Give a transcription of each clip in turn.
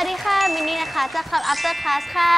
วัสดีค่ะ มินนี่นะคะจาก Club After Class ค่ะ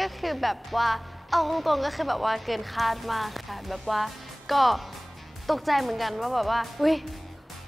ก็คือแบบว่าเอาตรงๆก็คือแบบว่าเกินคาดมากค่ะ แบบว่าก็ตกใจเหมือนกันว่าแบบว่าอุ้ย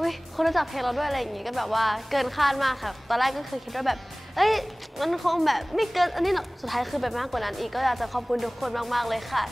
อุ้ยคนรู้จักเพลงเราด้วยอะไรอย่างงี้ก็แบบว่าเกินคาดมากค่ะ ตอนแรกก็คือคิดว่าแบบ เอ้ยมันคงแบบไม่เกินอันนี้หรอกสุดท้ายคือแบบมากกว่านั้นอีกก็อยากจะขอบคุณทุกคนมากๆเลยค่ะ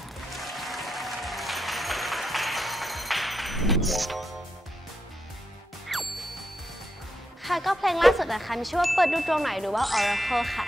ก็เพลงล่าสุดนะคะมีชื่อว่าเปิดดูตรงไหนหรือว่า Oracle ค่ะ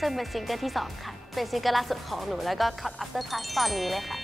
ซึ่งเป็นซิงเกิลที่ 2 ค่ะ เป็นซิงเกิลล่าสุดของหนูแล้วก็ Club After Class ตอนนี้เลยค่ะ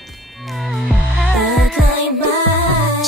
เธอเคยไหม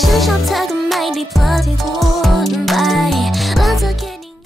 ฉันชอบเธอก็ไม่ได้เพราะที่พูดไปแล้วเธอแค่นิ่ง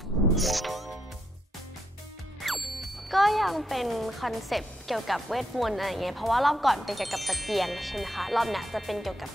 ก็ยังเป็นคอนเซปต์เกี่ยวกับเวทมนต์อะไรอย่างเงี้ยเพราะว่ารอบก่อนเป็นเกี่ยวกับตะเกียงใช่ไหมคะรอบเนี้ยจะเป็นเกี่ยวกับ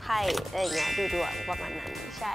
ไพ่อะไรอย่างเงี้ยดูดวงประมาณนั้นใช่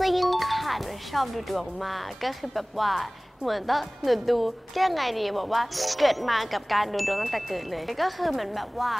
จริงค่ะหนูชอบดูดวงมากก็คือแบบว่าเหมือนต้องหนูดูก็ยังไงดีบอกว่าเกิดมากับการดูดวงตั้งแต่เกิดเลย ก็คือเหมือนแบบว่า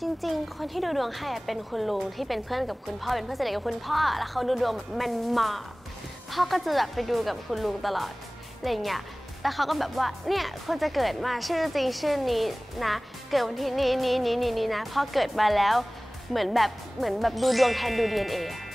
จริง ๆ คนที่ดูดวงให้เป็นคุณลุงที่เป็นเพื่อนกับคุณพ่อเป็นเพื่อนสนิทกับคุณพ่อ แล้วเขาดูดวงแบบแมนมากพ่อก็จะแบบไปดูกับคุณลุงตลอดอะไรอย่างเงี้ยแต่เขาก็แบบว่าเนี่ยคนจะเกิดมาชื่อจริงชื่อนี้นะ เกิดวันที่นี้นี้นี้นี้นี้นะพอเกิดมาแล้วเหมือนแบบเหมือนแบบดูดวงแทนดู DNA อะ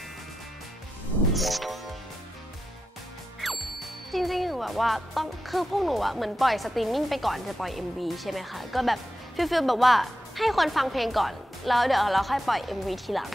จริงๆหนูแบบว่าต้องคือพวกหนูอะเหมือนปล่อยสตรีมมิ่งไปก่อนจะปล่อย MV ใช่ไหมคะ ก็แบบ feel feel แบบว่าให้คนฟังเพลงก่อน แล้วเดี๋ยวเราค่อยปล่อย MV ทีหลัง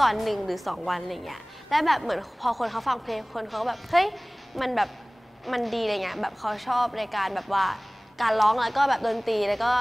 ก่อนหนึ่งหรือ 2 วันอะไรเงี้ยแล้วแบบเหมือนพอคนเขาฟังเพลงคนเขาก็แบบเฮ้ยมันแบบมันดีอะไรเงี้ยแบบเขาชอบในการแบบว่าการร้องแล้วก็แบบดนตรีแล้วก็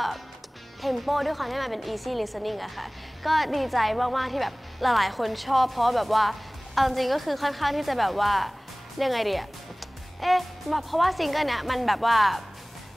tempo ด้วยความที่มันเป็น easy listening อะค่ะ ก็ดีใจมาก ๆ ที่แบบหลาย ๆ คนชอบ เพราะแบบว่า เอาจริงก็คือค่อนข้างที่จะแบบว่าเรียกไงดีอะเอ๊ะแบบเพราะว่าซิงเกิลเนี้ยมันแบบว่า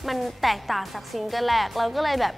มันแตกต่างจากซิงเกิลแรก เราก็เลยแบบ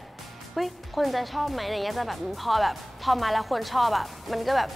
เฮ้ยคนจะชอบไหมอะไรเงี้ยจะแบบพอแบบพอมาแล้วคนชอบอะมันก็แบบ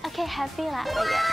โอเค happy ละอะไรเงี้ย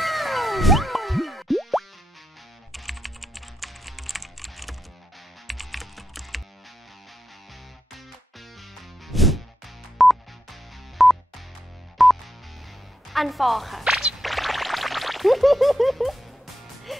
อันฟอร์ค่ะ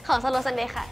ขอ Slow Sunday ค่ะ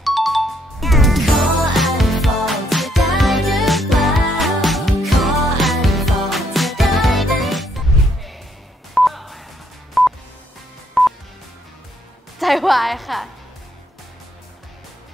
ใจวายค่ะ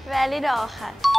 แวรี่ดอค่ะ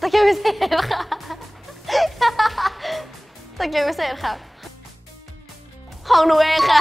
ตะเกียบพิเศษค่ะ ตะเกียบพิเศษค่ะ ของหนูเองค่ะ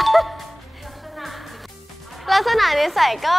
ลักษณะนิสัยก็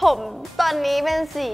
ผมตอนนี้เป็นสี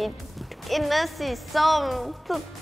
อินเนอร์สีส้ม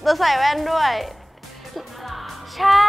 เราใส่แว่นด้วย ใช่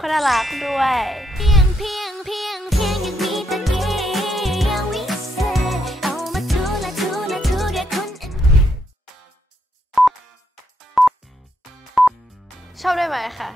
คนน่ารักด้วย ชอบด้วยไหมคะ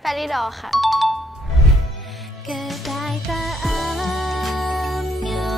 แฟรี่ดอค่ะเหงา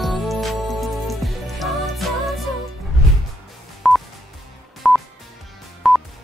เพราะเธอทุก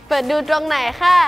เปิดดูตรงไหนค่ะ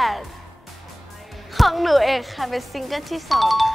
ของหนูเองค่ะ เป็นซิงเกิลที่สอง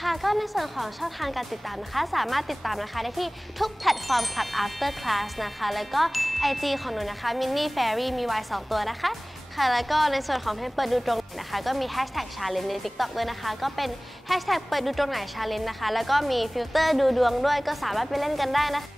ค่ะก็ในส่วนของช่องทางการติดตามนะคะ สามารถติดตามนะคะได้ที่ทุกแพลตฟอร์ม Club After Class นะคะ แล้วก็ IG ของหนูนะคะ Mini Fairy มี Y 2 ตัวนะคะ ค่ะ แล้วก็ในส่วนของเพจเปิดดูตรงไหนนะคะ ก็มี Hashtag Challenge ใน TikTok ด้วยนะคะ ก็เป็น Hashtag เปิดดูตรงไหน Challenge นะคะ แล้วก็มีฟิลเตอร์ดูดวงด้วย ก็สามารถไปเล่นกันได้นะคะ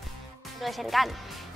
ด้วยเช่นกัน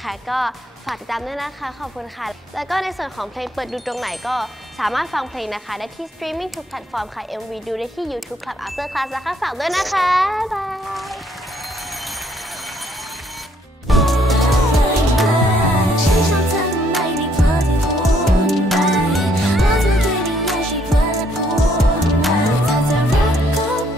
ค่ะ ก็ฝากติดตามด้วยนะคะ ขอบคุณค่ะ แล้วก็ในส่วนของเพลงเปิดดูตรงไหนก็ สามารถฟังเพลงนะคะ ได้ที่สตรีมมิ่งทุกแพลตฟอร์มค่ะ MV ดูได้ที่ YouTube Club After Class นะคะฝากด้วยนะคะบ๊ายบาย